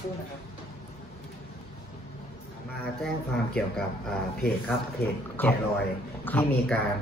ครู่นะครับ มาแจ้งความเกี่ยวกับอ่าเพจครับเพจครับแกะรอยครับที่มีการ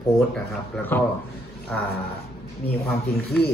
โพสต์นะครับ แล้วก็อ่ามีความจริงที่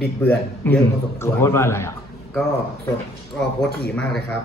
บิดเบือนเยอะพอสมคเขาวรโพสต์ว่าอะไรอะก็สดก็โพสต์ถี่มากเลยครับ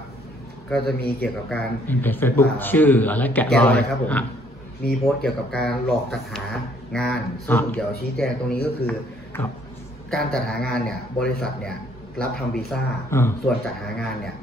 ก็จะมีเกี่ยวกับการเป็นเพจเฟซบุ๊กอ่า ชื่ออะไรแกะแกะรรออยยครับผมอะ มีโพสต์เกี่ยวกับการหลอกจัดหางานซึ่งอะเดี๋ยวชี้แจงตรงนี้ก็คือ ครับ การจัดหางานเนี่ย บริษัทเนี่ย รับทำวีซ่าอ่า ส่วนจัดหางานเนี่ย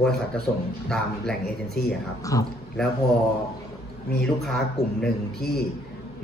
บริษัทจะส่งตามแหล่งเอเจนซี่อะครับครับ แล้วพอมีลูกค้ากลุ่มหนึ่งที่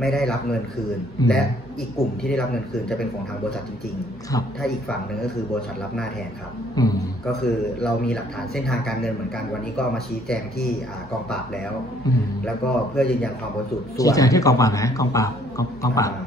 ไม่ได้รับเงินคืนอืมและอีกกลุ่มที่ได้รับเงินคืนจะเป็นของทางบริษัทจริงครับๆถ้าอีกฝั่งหนึ่งก็คือบริษัทรับหน้าแทนครับอืมก็คือเรามีหลักฐานเส้นทางการเงินเหมือนกันวันนี้ก็เอามาชี้แจงที่อ่ากองปราบแล้วอืมแล้วก็เพื่อยืนยันความบริสุทธิ์ส่ชี้วนแจงที่กองปราบไหนกองปราบกองกองปราบอ่า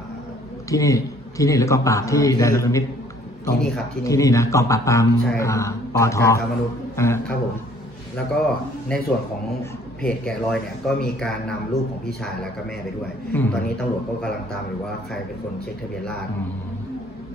ที่นี่ที่นี่หรือกองปราบที่ที่แดนละมิตร ตงที่นี่ครับที่นี่ที่นี่นะกองปราบปรามใช่อ่าปอทการค้ามนุษย์อ่าครับผม แล้วก็ในส่วนของเพจแกะรอยเนี่ยก็มีการนำรูปของพี่ชายแล้วก็แม่ไปด้วยมตอนนี้ตำรวจก็กำลังตามอยู่ว่าใครเป็นคนเช็คทะเบียนราษฎร์อืม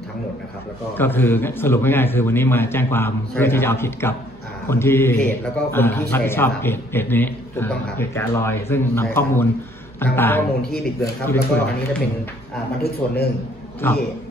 ทั้งหมดนะครับ แล้วก็ ก็คือสรุปง่ายๆคือวันนี้มาแจ้งความใช่เพื่อที่คจะรับเอาผิดกับอ่าคนที่เพจแล้วก็คนที่อ่ารับผิดชอบแชร์ครับเพจเพจนี้ถูกต้องครับ เพจแกะรอย ซึ่งนำใช่ครับข้อมูลนำต่างข้อมูลที่บิดเบือนครับ ที่บิแล้ดวเบืก็อนอันนี้จะเป็นอ่าบันทึกส่วนหนึ่งครับที่อ่า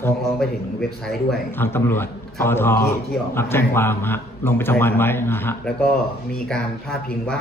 ฟ้องร้องไปถึงเว็บไซต์ด้วยๆทางตำรวจคปรับอทผมที่ที่ออกมารับแจ้งความฮะลงประจำวันใช่ครับไว้นะฮะแล้วก็มีการพาดพิงว่า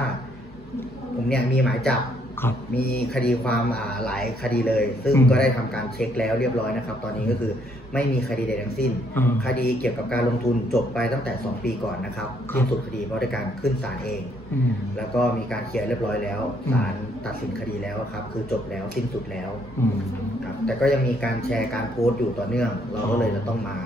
ผมเนี่ยมีหมายจับ ครับ มีคดีความอ่าหลายคดีเลย ซึ่งอืมก็ได้ทำการเช็คแล้วเรียบร้อยนะครับ ตอนนี้ก็คือไม่มีคดีใดทั้งสิ้นอืมคดีเกี่ยวกับการลงทุนจบไปตั้งแต่ 2 ปีก่อนนะครับครับสิ้นสุดคดีเพราะด้วยการขึ้นศาลเองอืมแล้วก็มีการเคลียร์เรียบร้อยแล้วอืมศาลตัดสินคดีแล้วครับ คือจบแล้วสิ้นสุดแล้วอืมครับแต่ก็ยังมีการแชร์การโพสต์อยู่ต่อเนื่อง เราก็เลยจะต้องมา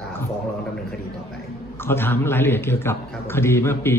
อ่าฟ้องร้องดำเนินคดีต่อไปขอถามรายละเอียดเกี่ยวกับครับผมคดีเมื่อปี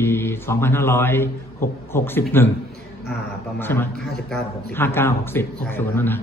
2561 อ่าประมาณใช่ไหม59ถึง60 59 60ใช่ครับ60นั่นนะ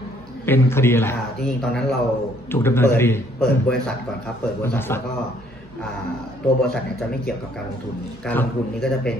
เป็นคดีอะไรอ่าจริงๆตอนนั้นเราถูกดำเนินเปิคดีเปิดอืมบริษัทก่อนครับ เปิดบริษัทบริษัทแล้วก็อ่าตัวบริษัทเนี่ยจะไม่เกี่ยวกับการลงทุน การครับลงทุนนี่ก็จะเป็น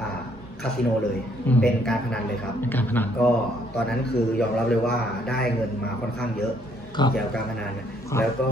อ่าคาสิโนเลยอืมเป็นการพนันเลยครับเป็นการพนันก็ตอนนั้นคือยอมรับเลยว่าได้เงินมาค่อนข้างเยอะครับเกี่ยวกับการพนันครับแล้วก็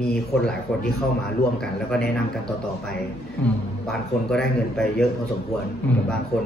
มีคนหลายคนที่เข้ามาร่วมกัน แล้วก็แนะนำกันต่อๆไปอืมบางคนก็ได้เงินไปเยอะพอสมควรอืมแต่บางคน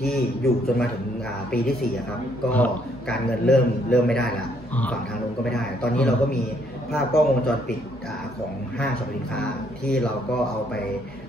ที่อยู่จนมาถึงอ่าปีที่สี่อะครับ ก็ครับการเงินเริ่มเริ่มไม่ได้ละอ่าฝั่งทางนู้นก็ไม่ได้ ตอนนี้อ่าเราก็มีภาพกล้องวงจรปิดอาของห้างสรรพสินค้าที่เราก็เอาไป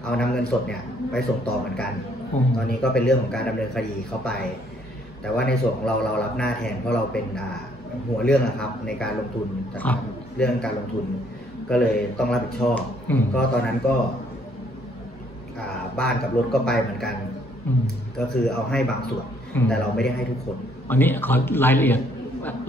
เอานำเงินสดเนี่ยไปส่งต่อเหมือนกันอืมตอนนี้ก็เป็นเรื่องของการดำเนินคดีเข้าไป แต่ว่าในส่วนของเราเรารับหน้าแทนเพราะเราเป็นอ่าหัวเรื่องนะครับ ในการลงทุนจัดครับทำเรื่องการลงทุน ก็เลยต้องรับผิดชอบอืมก็ตอนนั้นก็อ่าบ้านกับรถก็ไปเหมือนกันอืม ก็คือเอาให้บางส่วนอืมแต่เราไม่ได้ให้ทุกคน อันนี้ขอรายละเอียด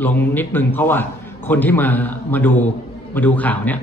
ลงนิดนึงเพราะว่าคนที่มามาดูมาดูข่าวเนี่ย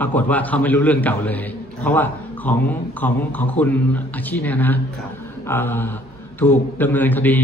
ปรากฏว่าเขาไม่รู้เรื่องเก่าเลย เพราะว่าของของของคุณอาชีพเนี่ยนะครับอ่าถูกดำเนินคดี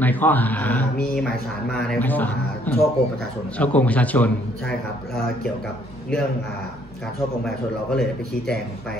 ในข้อหาอ่ามีหมายสารมาในหมายข้อสารหาอืมช่อโกงประชาชนคช่รัอบโกงประชาชน ใช่ครับเอ่อเกี่ยวกับเรื่องอาการช่อโกงประชาชนเราก็เลยได้ไปชี้แจงไป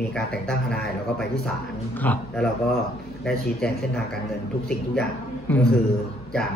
มีการแต่งตั้งทนายแล้วก็ไปที่ศาลครับแล้วเราก็ได้ชี้แจงเส้นทางการเงินทุกสิ่งทุกอย่างอืม ก็คืออย่าง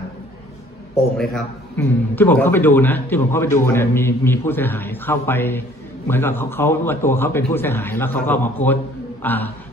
โปร่งเลยครับ อืมที่ผมเข้าไปดูนะ ที่ผมเข้าไปดูเนี่ยครับมีมีผู้เสียหายเข้าไป เหมือนกับเขาเขาว่าตัวเขาเป็นผู้เสียหายแล้วเขาก็มาโพสต์อ่า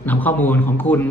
นำข้อมูลของคุณ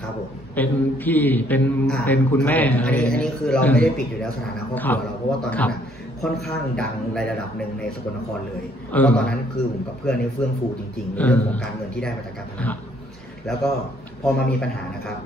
ครับผมเป็นพี่เป็นอ่าเป็นคุณแม่รับอะอัไรนนี้อันนี้คือเราไม่ได้ปิดอยู่แล้วสถานะครอบครัวครับเราเพราะว่าตอนนั้ครันบน่ะ ค่อนข้างดังในระดับหนึ่งในสกลนครเลยเออเพราะตอนนั้นคือผมกับเพื่อนนี่เฟื่องฟูจริงๆในเรื่องของการเงินที่ได้มาจากการพนันฮะแล้วก็พอมามีปัญหานะครับ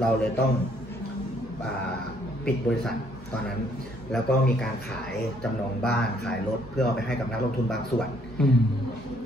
เราเลยต้องอาปิดบริษัทตอนนั้น แล้วก็มีการขายจำนองบ้านขายรถเพื่อเอาไปให้กับนักลงทุนบางส่วนอืม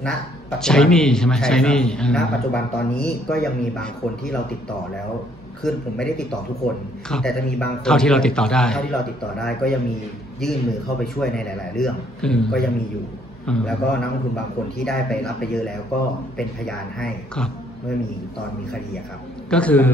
ณปัจจุใช้บันหนี้ใช่ไหมครับใช้หนี้อ่าณปัจจุบันตอนนี้ก็ยังมีบางคนที่เราติดต่อแล้ว คือผมไม่ได้ติดต่อทุกคน ครับ แต่จะมีบางคนเท่าที่เราติดต่อได้เท่าที่เราติดต่อได้ ก็ยังมียื่นมือเข้าไปช่วยในหลาย ๆ เรื่องอืมก็ยังมีอยู่ อืม แล้วก็นักลงทุนบางคนที่ได้ไปรับไปเยอะแล้วก็เป็นพยานให้ครับ เมื่อมีตอนมีคดีอะครับ ก็คือ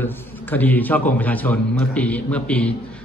คดีช่อโกงประชาชนเมื่อปีเมื่อปี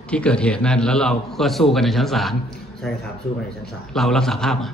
ที่เกิดเหตุนั่น แล้วเราก็สู้กันในชั้นศาลใช่ครับสู้กันในชั้นศาลเรารับสาภาพอะ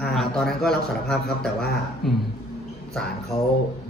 อ่า ตอนนั้นก็รับสารภาพครับ แต่ว่าอืมศาลเขา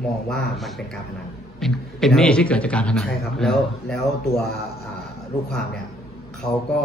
มองว่ามันเป็นการพนัน เป็นเป็นหนี้ที่เกิดจากการพนันใช่ครับ แล้วแล้วตัวอ่าลูกความเนี่ยเขาก็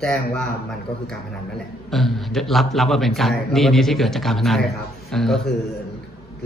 แจ้งว่ามันก็คือการพนันนั่นแหละเออรับรับว่าเป็นการใช่หนี่นี้ที่เกิดจากการพนันใช่ครับเออก็คือ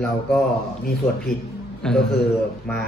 เราก็มีส่วนผิดเออก็คือมา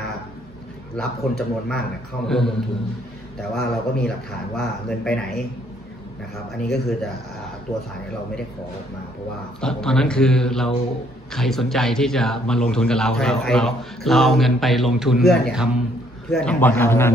รับคนจำนวนมากเนี่ยเข้ามาร่วมลงทุนเออแต่ว่าเราก็มีหลักฐานว่าเงินไปไหนนะครับ อันนี้ก็คือจะอ่า ตัวสายเนี่ยเราไม่ได้ขอออกมา เพราะว่าตอนตอนนั้นคือเราใครสนใจที่จะมาลงทุนกับเราใช่เราใครเราคือเราเอาเงินไปลงทุนเพื่อนเนี่ยทเพื่อนำเนี่ยทำบ่อนการพนัน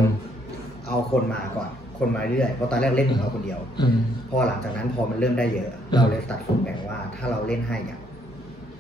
เอาคนมาก่อนคนมาเรื่อยเพราะตอนแรกเล่นของเราคนเดียวเออพอหลังจากนั้นพอมันเริ่มได้เยอะอเราเลยตัดส่วนแบ่งว่าถ้าเราเล่นให้เนี่ย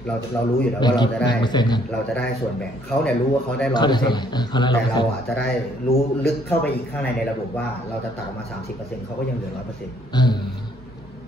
เราเรารู้อยู่แล้วว่าเราจะได้แบ่งเปอร์เซ็นต์กันเราจะได้ส่วนแบ่งเขาเนี่ยรู้ว่าเขาได้ร้อยเขาเปได้อร์เซ็เท่านไหร่ต์เออเขาได้ร้อแต่ยเปอร์เราเซ็นต์อะจะได้รู้ลึกเข้าไปอีกข้างในในระบบว่าเราจะตัดออกมา30%เขาก็ยังเหลือร้อยเปอร์เซ็นต์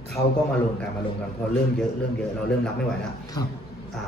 เออเขาก็มาลงกันมาลงกันพอเริ่มเยอะเริ่มเยอะเราเริ่มรับไม่ไหวแล้วครับอ่า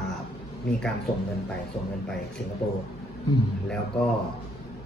มีการส่งเงินไปส่งเงินไปสิงคโปร์อืมแล้วก็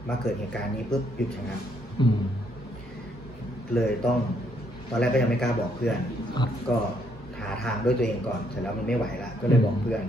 มาเกิดเหตุการณ์นี้ปุ๊บหยุดชะงักอืมเลยต้องตอนแรกก็ยังไม่กล้าบอกเพื่อนครับก็หาทางด้วยตัวเองก่อนเสร็จแล้วมันไม่ไหวละก็เลยบอกเพื่อน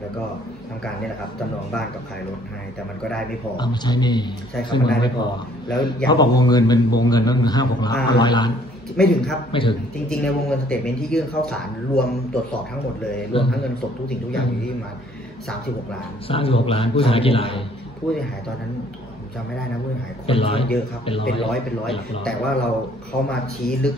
แล้วก็ทำการเนี่ยแหละครับจำนองบ้านกับขายรถให้แต่มันก็ได้ไม่พอเอามาใช้หนี่ใช่ครับซึ่งมันได้ไม่พอ แล้วอย่างเขาบอกวงเงินเป็นวงเงินนั่นห้าหกล้านอ่าร้อยล้าน ไม่ถึงครับไม่ถึง จริง ๆ ในวงเงินสเตทเมนต์ที่ยื่นเข้าศาลรวมตรวจสอบทั้งหมดเลย รวมทั้งเงินสดทุกสิ่งทุกอย่างอยู่ที่ประมาณ36ล้านสร้างอยู่หกล้านผู้เสียหายกี่รายผู้เสียหายตอนนั้นผมจำไม่ได้นะผู้เสียหายคเป็นร้อยเยอะครับเป็นร้อยเป็นร้อยเป็นร้อยเป็นร้อยแต่ว่าเราเขามาชี้ลึก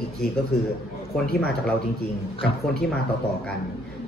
อีกทีก็คือ คนที่มาจากเราจริงๆครักับบคนที่มาต่อๆกัน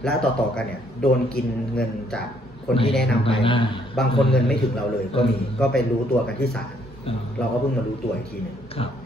และต่อๆกันเนี่ย โดนกินเงินจากคนที่แนะนำไปในหน้าบางคนเงินไม่ถึงเราเลย ก็มีอืมก็ไปรู้ตัวกันที่ศาลเออเราก็เพิ่งมารู้ตัวอีกทีหนึ่งครับครับอ่า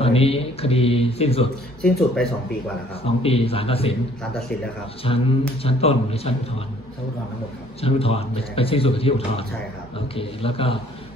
ตอนนี้คดีสิ้นสุด สิ้นสุดไปสองปีกว่าแล้วครับสองปีศาลตัดสินศาลตัดสินแล้วครับ ชั้นชั้นต้นหรือชั้นอุทธรณ์ทั้งอุทธรณ์ทั้งหมดครับ ชั้นอุทธรณ์ไปใช่ไปสิ้นสุดที่อุทธรณ์ใช่ครับ โอเค แล้วก็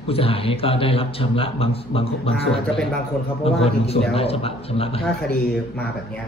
ผู้เสียหายก็ได้รับชำระบางบางบางส่วนอ่าจะเป็นบางคนครับเพราะว่าบางคนจบางริส่งวนๆแล้วได้ชำระชำระไปถ้าคดีมาแบบเนี้ย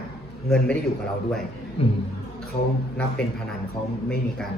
เงินไม่ได้อยู่กับเราด้วยอืมเขานับเป็นพนันเขาไม่มีการ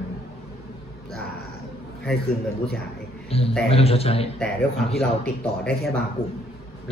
อ่าให้คืนเงินผู้เสียหายเออแต่ไม่ต้องชดใช้แต่ด้วยความที่เราติดต่อได้แค่บางกลุ่ม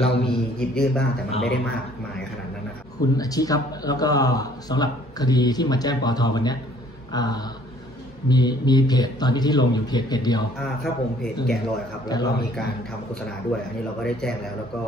เรามีหยิบยื่นบ้างแต่มันอ๋อไม่ได้มากมายขนาดนั้นนะครับ คุณอาชีครับแล้วก็สำหรับคดีที่มาแจ้งปอทวันเนี้ยอ่ามีมีเพจตอนนี้ที่ลงอยู่เพจเพจเดียวอ่าครับผมเพจอืมแกะรอยครับ แล้วก็แกะรอยมีการทำโฆษณาด้วย อันนี้เราก็ได้แจ้งแล้ว แล้วก็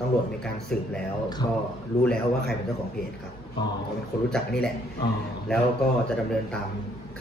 ตำรวจมีการสืบแล้วครับก็รู้แล้วว่าใครเป็นเจ้าของเพจครับอ๋อเราเป็นคนรู้จักกันนี่แหละอ๋อแล้วก็จะดำเนินตาม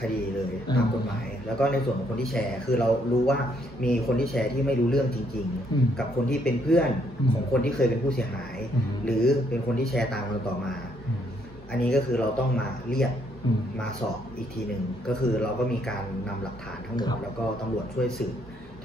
คดีเลยอืมตามกฎหมาย แล้วก็ในส่วนของคนที่แชร์ คือเรารู้ว่ามีคนที่แชร์ที่ไม่รู้เรื่องจริงอืมๆกับคนที่เป็นเพื่อนอืมของคนที่เคยเป็นผู้เสียหายอืมหรือเป็นคนที่แชร์ตามเราต่อมาอืมอันนี้ก็คือเราต้องมาเรียกอืมมาสอบอีกทีหนึ่งก็คือเราก็มีการนำหลักฐานทั้งหมดครับแล้วก็ตำรวจช่วยสืบ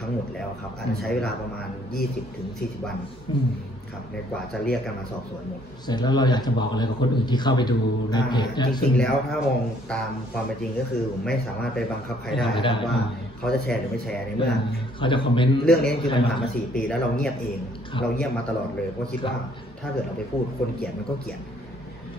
ทั้งหมดแล้วครับอาจจะใช้เวลาประมาณ 20ถึง40 วันอืม ครับในกว่าจะเรียกกันมาสอบสวนหมดเสร็จแล้วเราอยากจะบอกอะไรกับคนอื่นที่เข้าไปดูในอ่าเพจเนี่ยจริงๆแล้วถ้ามองตามความเป็นจริงก็คือผมไม่สามารถไปบังคับใครได้ไม่ได้ว่าอืมเขาจะแชร์หรือไม่แชร์ในเมื่อเขาจะคอมเมนต์เรื่องนี้คือมันผ่านมาสี่ปี แล้วเราเงียบเองครับเราเงียบมาตลอดเลยเพราะคิดว่าถ้าเกิดเราไปพูดคนเกลียดมันก็เกลียด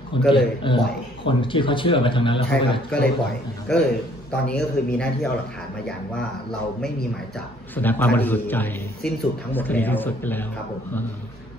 คนก็เลยออปล่อยคนที่เขาเชื่อไปทางนั้นแล้วใช่ครับขาก็เลยปล่อยาก็เลยตอนนี้ก็คือมีหน้าที่เอาหลักฐานมายันว่าเราไม่มีหมายจับแสดงความบริสุทธิ์ใจคดีสิ้นสุดทั้งหมดคดีแล้วที่สุดไปแล้วครับผมเออ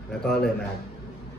แล้วก็เลยมา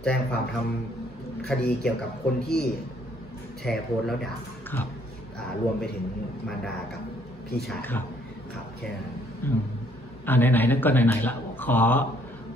แจ้งความทำคดีเกี่ยวกับคนที่แชร์โพสต์แล้วด่าครับอ่ารวมไปถึงมารดากับพี่ชายครับ ครับแค่นั้นอืมอ่าไหนๆนั่นก็ไหนๆละขอ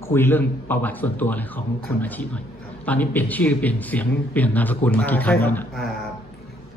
คุยเรื่องประวัติส่วนตัวเลยของคุณอาชีหน่อยครับตอนนี้เปลี่ยนชื่อเปลี่ยนเสียงเปลี่ยนนามสกุลมากี่ครั้งอ่แล้วใช่น่ะบอ่า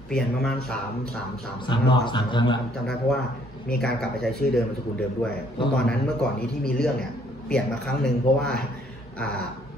เปลี่ยนประมาณสามสามสามสามรอบคงสามครั้งละจำได้เพราะว่ามีการกลับไปใช้ชื่อเดิมนามสกุลเดิมด้วย เพราะตอนนั้นเมื่อก่อนนี้ที่มีเรื่องเนี่ย เปลี่ยนมาครั้งหนึ่งเพราะว่าอ่า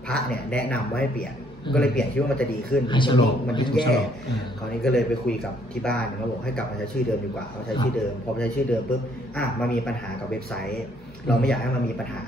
พระเนี่ยแนะนำว่าให้เปลี่ยน ก็เลยเปลี่ยนคิดว่ามันจะดีขึ้นให้ฉลองมันให้ยิ่งถูกฉแย่ลองเออคราวนี้ก็เลยไปคุยกับที่บ้านเขาบอกให้กลับมาใช้ชื่อเดิมดีกว่าเขาใช้ชื่อเดิมพอไปใช้ชื่อเดิมปุ๊บอะมามีปัญหากับเว็บไซต์ เราไม่อยากให้มันมีปัญหา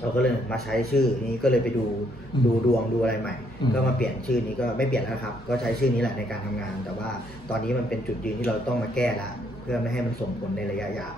เราก็เลยมาใช้ชื่อนี้ก็เลยไปดูอืมดูดวงดูอะไรใหม่อืมก็มาเปลี่ยนชื่อนี้ก็ไม่เปลี่ยนแล้วครับ ก็ใช้ชื่อนี้แหละในการทำงาน แต่ว่าตอนนี้มันเป็นจุดยืนที่เราต้องมาแก้ละเพื่อไม่ให้มันส่งผลในระยะยาว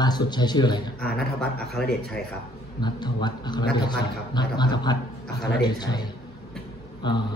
ล่าสุดใช้ชื่ออะไรนะอ่านัทพัฒน์อัครเดชชัยครับ นัทวัฒน์อัครเดชนัทพัชัฒน์ยครับนัทนันัททพัพัฒฒน์น์อัครเดชชัยเอ่อ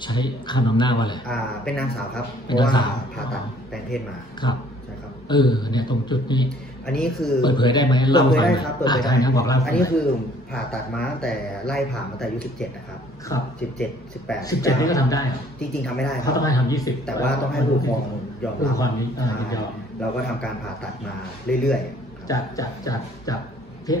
ใช้คำนำหน้าว่าอะไรอ่า เป็นนางสาวครับเพเป็นราะนางว่าสาวผ่าตัดแปลงเพศมาครับใช่ครับ เออ เนี่ยตรงจุดนี้ อันนี้คือเปิดเผยได้ไหมเปิเล่าดเผยฟังได้หน่อยครับเปิดเผยอะได้งั้นบอกเล่าอันนี้คือผ่าตัดมาตั้งแต่ไล่ผ่ามาแต่อายุ17นะครับ ครับ17 18สิบเจ็ดนี่ก็ทำได้เหรอจริงๆทำไม่ได้คเขารับต้องให้ทำยี่สิบแต่ว่าต้องให้ผู้ปกครองยอมผู้ปรักครองนี้อ่ายินยอมเราก็ทำการผ่าตัดมาเรื่อยๆครับจากจากจากจาก เพศ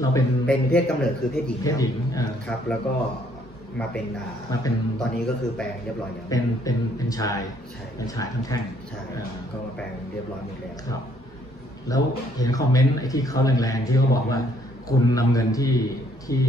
เราเป็นเป็นเพศกำเนิดคือเพศหญิงเพศหญิงอ่าครับ แล้วก็มาเป็นอ่ามาเป็นตอนนี้ก็คือแปลงเรียบร้อยแล้วเป็นเป็นเป็นชายใช่เป็นชายทั้งแท่งใช่อ่าก็มาแปลงเรียบร้อยหมดแล้วครับ แล้วเห็นคอมเมนต์ไอ้ที่เขาแรงๆที่เขาบอกว่า คุณนำเงินที่ที่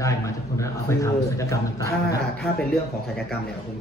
ได้มาจากคนนั้นเอาไปทำศัลยกรรมต่างถ้าๆนะถ้าเป็นเรื่องของศัลยกรรมเนี่ยผม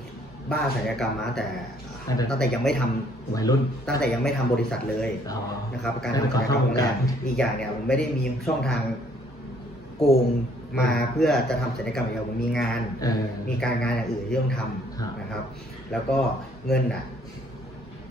บ้าศัลยกรรมมาตั้งแต่ตั้งแต่ตั้งแต่ยังไม่ทำวัยรุ่น ตั้งแต่ยังไม่ทำบริษัทเลยอ๋อนะครับ การตั้งแต่ทำก่อศันลยกรเข้ารรมวงแรการกอีกอย่างเนี่ยผมไม่ได้มีช่องทางโกงมาเพื่อจะทำศัลยกรรมอย่างเดียวผมมีงานเออมีการงานอย่างอื่นที่ต้องทครับำนะครับ แล้วก็เงินอะ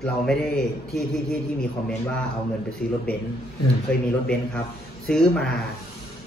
เราไม่ได้ที่ที่ที่ที่มีคอมเมนต์ว่าเอาเงินไปซื้อรถเบนซ์อืมเคยมีรถเบนซ์ครับ ซื้อมา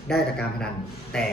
ได้จากการพนันแต่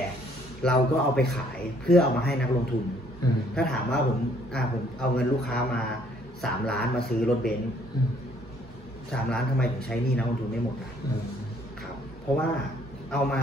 เราก็เอาไปขายเพื่อเอามาให้นักลงทุนอืมถ้าถามว่าผมอ่าผมเอาเงินลูกค้ามาสามล้านมาซื้อรถเบนซ์อืมสามล้านทำไมถึงใช้หนี้นักลงทุนไม่หมดล่ะอืมครับ เพราะว่าเอามา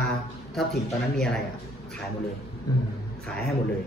ถ้าถิ่นตอนนั้นมีอะไรอะ ขายหมดเลยอืมขายให้หมดเลย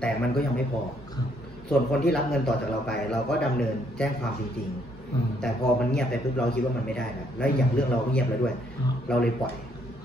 แต่มันก็ยังไม่พอครับส่วนคนที่รับเงินต่อจากเราไป เราก็ดำเนินแจ้งความจริงอืมๆแต่พอมันเงียบไปปุ๊บเราคิดว่ามันไม่ได้แล้วแล้วอย่างเรื่องเราก็เงียบแล้วด้วยอ๋อเราเลยปล่อย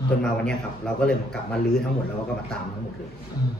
จนมาวันเนี้ยครับ เราก็เลยกลับมาลื้อทั้งหมดแล้วก็มาตามทั้งหมดเลย อืม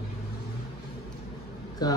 ก็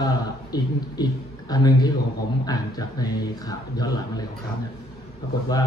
อีกอีกอันหนึงที่ผมผมอ่านจากในข่าวย้อนหลังอะไรของเขาเนี่ยปรากฏว่า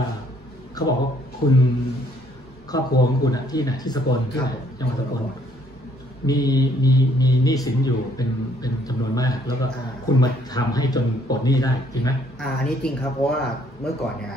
เขาบอกว่าคุณครอบครัวของคุณอะที่ไหนที่สกลที่ไหนจังหวัดสกลมีมีมีหนี้สินอยู่เป็นเป็นจำนวนมาก แล้วก็อ่า คุณมาทำให้จนปลดหนี้ได้จริงไหมอ่าอันนี้จริงครับ เพราะว่าเมื่อก่อนเนี่ย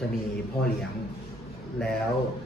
จะมีพ่อเลี้ยง แล้วพ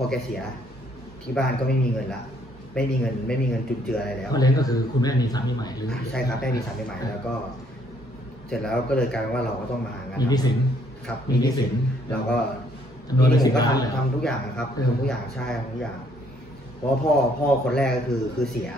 อแกเสีย ที่บ้านก็ไม่มีเงินละไม่มีเงิน ไม่มีเงินจุนเจืออะไรแล้วพ่อเลี้ยงก็คือคุณแม่มีสามีใหม่หรือใช่ครับแม่มีสามีใหม่แล้วก็ เสร็จแล้วก็เลยกลายเป็นว่าเราก็ต้องมาหางานมีหนี้สินครับ มีหนี้สินเราก็จำนวนเป็นผสิมบก็ล้านเลยทำทำทุกอย่างนะครับเออทำทุกอย่างใช่ทำทุกอย่าง เพราะว่าพ่อพ่อคนแรกก็คือคือเสีย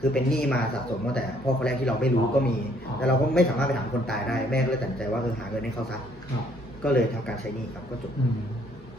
คือเป็นหนี้มาสะสมตั้งแต่พ่อคนแรกที่เราไม่รู้ก็มี แต่เราก็ไม่สามารถไปถามคนตายได้แม่ก็เลยตัดสินใจว่าเออหาเงินให้เขาซะครับก็เลยทำการใช้หนี้ครับก็จบอืม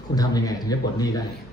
คุณทำยังไงถึงจะปลดหนี้ได้อ่า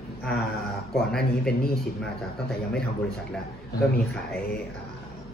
ก่อนหน้านี้เป็นหนี้สินมาจากตั้งแต่ยังไม่ทำบริษัทแล้วอ่าก็มีขายอ่า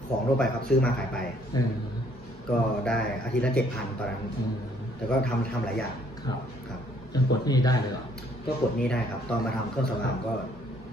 ของทั่วไปครับซื้อมาขายไปเออก็ได้อาทิตย์ละเจ็ดพันตอนนั้นอืมแต่ก็ทำทำหลายอย่างครับครับจนปลดหนี้ได้เลยเหรอก็ปลดหนี้ได้ครับ ตอนมาทำเครื่องสำอางก็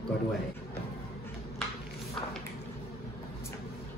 ก็ด้วย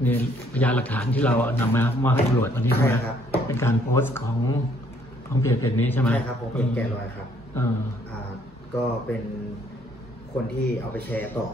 นี่พยานหลักฐานที่เรานำมามอบให้ตำรวจวันนี้ใช่ไหมใช่ครับ เป็นการโพสต์ของของเพจเพจนี้ใช่ไหมใช่ครับผมเป็นแกะรอยครับ เอออ่าก็เป็น คนที่เอาไปแชร์ต่อ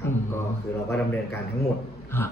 ครัอืบมก็คือเราก็ดำเนินการทั้งหมดฮะ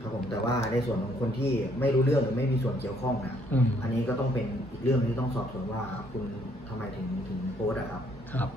ครับผมแต่ว่าในส่วนของคนที่ไม่รู้เรื่องหรือไม่มีส่วนเกี่ยวข้องนะอืมอันนี้ก็ต้องเป็นอีกเรื่องหนึ่งที่ต้องสอบสวนว่าคุณทำไมถึงถึงโพสต์อะครับ ครับ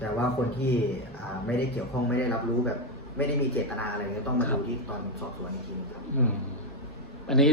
แต่ว่าคนที่อ่าไม่ได้เกี่ยวข้องไม่ได้รับรู้แบบ ไม่ได้มีเจตนาอะไรก็ต้องมาครัดูบที่ตอนสอบสวนอีกทีนึงครับอืม อันนี้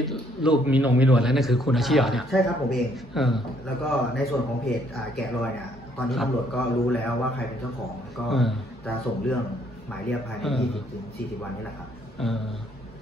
รูปมีนงมีหนวดแล้วนั่นคือคุณอาชีพเหรอเนี่ย ใช่ครับผมเอง เออ แล้วก็ในส่วนของเพจอ่าแกะรอยเนี่ยตอนนี้ครับ ตำรวจก็รู้แล้วว่าใครเป็นเจ้าของก็เออ จะส่งเรื่องหมายเรียกภายในเออ20ถึง40 วันนี้แหละครับเออ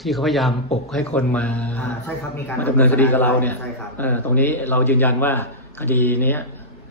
ที่เขาพยายามปลุกให้คนมาอ่าใช่ครับมีการมาดำเนินคดีกับเราเนี่ยใช่ครับเออตรงนี้เรายืนยันว่าคดีเนี้ย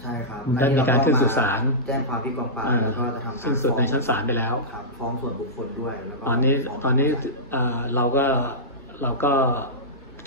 ใช่ครับได้มีการขึ้นสู่ศาลแจ้งความที่กองปราบเออแล้วก็จะทำการสิ้นสุดในฟ้องชั้นศาลไปแล้วครับฟ้องส่วนบุคคลด้วยแล้วก็ตอนนี้ฟ้งตอนนี้เอ่อเราก็เราก็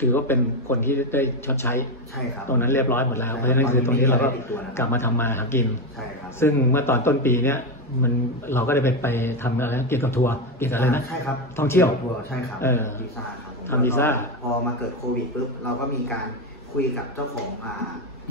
ถือว่าเป็นคนที่ได้ชดใช้ใช่ครับตรงนั้นเรียบร้อยหมดแล้วใช่เพราะฉะนั้นคือตรงนี้เราก็ตอนนี้ไม่มีอะไรติดตัวแล้วกลับมาทำมาหากินใช่ครับซึ่งเมื่อตอนต้นปีเนี้ย มันเราก็ได้ไปไปทำอะไรนะเกี่ยวกับทัวร์เกี่ยวกับอะไรนะ ใช่ครับท่องเที่ยวทัวร์ใช่ครับเออวีซ่าครับผมทำวีซ่าแล้วก็พอมาเกิดโควิดปุ๊บเราก็มีการคุยกับเจ้าของอ่า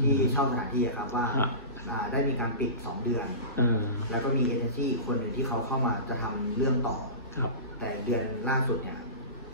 ที่เช่าสถานที่อะครับว่าอะ อ่าได้มีการปิด 2 เดือน เออแล้วก็มีเอเจนซี่คนหนึ่งที่เขาเข้ามาจะทำเรื่องต่อ ครับ แต่เดือนล่าสุดเนี่ย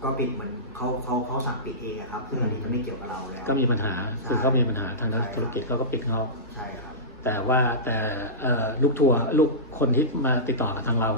ก็ปิดเหมือนเขาเขาเขาสั่งปิดเองอะครับซึ่งอันนี้จะไม่เกี่ยวกับเราแล้ว ก็มีปัญหาใช่คือเขามีปัญหาทางด้านใช่ครับธุรกิจเขาก็ปิดเขา ใช่ครับ แต่ว่าแต่เอ่อลูกทัวร์ลูกคนที่มาติดต่อกับทางเรา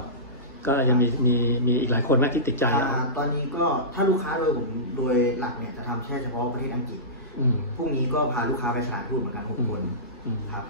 ก็ยังมีมีมีอีกหลายคนมากที่ติดใจอ่าตอนนี้ก็ถ้าลูกค้าโดยผมโดยหลักเนี่ยจะทำแค่เฉพาะประเทศอังกฤษอืมพรุ่งนี้ก็พาลูกค้าไปสถานทูตเหมือนกันหกคนอืมครับ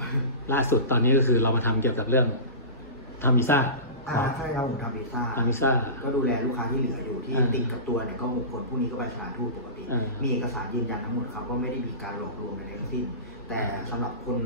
ล่าสุดตอนนี้ก็คือเรามาทำเกี่ยวกับเรื่องทำวีซ่าอ่าใช่ครับผมทำวีซ่า ทำวีซ่า ก็ดูแลลูกค้าที่เหลืออยู่ที่อ่าติดกับตัวเนี่ยก็หกคนพรุ่งนี้ก็ไปสถานทูตปกติ อ่ามีมีเอกสารยืนยันทั้งหมดครับว่าไม่ได้มีการหลอกลวงใดๆทั้งสิ้น แต่สำหรับคน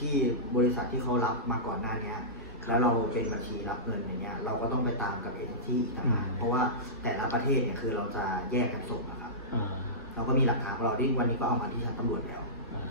ที่บริษัทที่เขารับมาก่อนหน้าเนี้ยแล้วเราเป็นบัญชีรับเงินอย่างเงี้ยเราก็ต้องไปตามกับเอเจนซี่อีกต่างหากเพราะว่าแต่ละประเทศเนี่ยคือเราจะแยกกันส่งนะครับอ่าเราก็มีหลักฐานของเราที่วันนี้ก็เอามาที่ชั้นตำรวจแล้วอ่า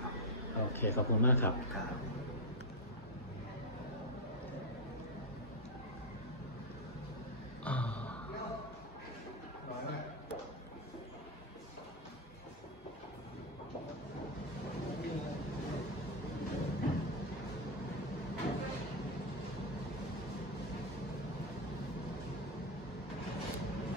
ครับโอเคขอบคุณมากครับครับ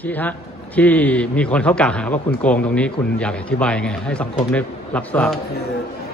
ชี้ฮะที่มีคนเขากล่าวหาว่าคุณโกงตรงนี้คุณอยากอธิบายไง ให้สังคมได้รับทราก็บ คือ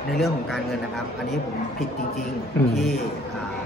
ในเรื่องของการเงินนะครับ อันนี้ผมผิดจริงอืม ๆที่อ่า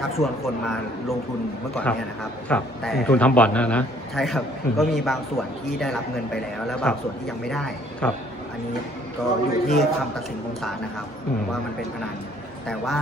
ชักชวนคนมาลงทุนเมื่อก่อนครับเนี่ยนะครับ ครับแต่ ลงทุนทำบ่อนนะนะ ใช่ครับอืมก็มีบางส่วนที่ได้รับเงินไปแล้ว และครับาบงส่วนที่ยังไม่ได้ ครับ อันนี้ก็อยู่ที่คำตัดสินของศาลนะครับ อืม ว่ามันเป็นพนันแต่ว่า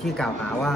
ที่กล่าวหาว่า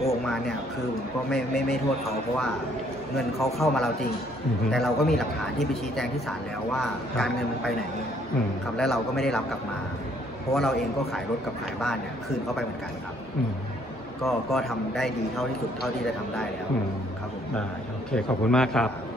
โกงมาเนี่ยคือผมก็ไม่ไม่ไม่โทษเขาเพราะว่าเงินเขาเข้ามาเราจริง อืมแต่เราก็มีหลักฐานที่ไปชี้แจงที่ศาลแล้วว่า ครับ การเงินมันไปไหนอืมครับและเราก็ไม่ได้รับกลับมา เพราะว่าเราเองก็ขายรถกับขายบ้านเนี่ยคืนเข้าไปเหมือนกันครับ อืม ก็ก็ทำได้ดีเท่าที่สุดเท่าที่จะทำได้แล้วอืม ครับผม ได้ โอเค ขอบคุณมากครับค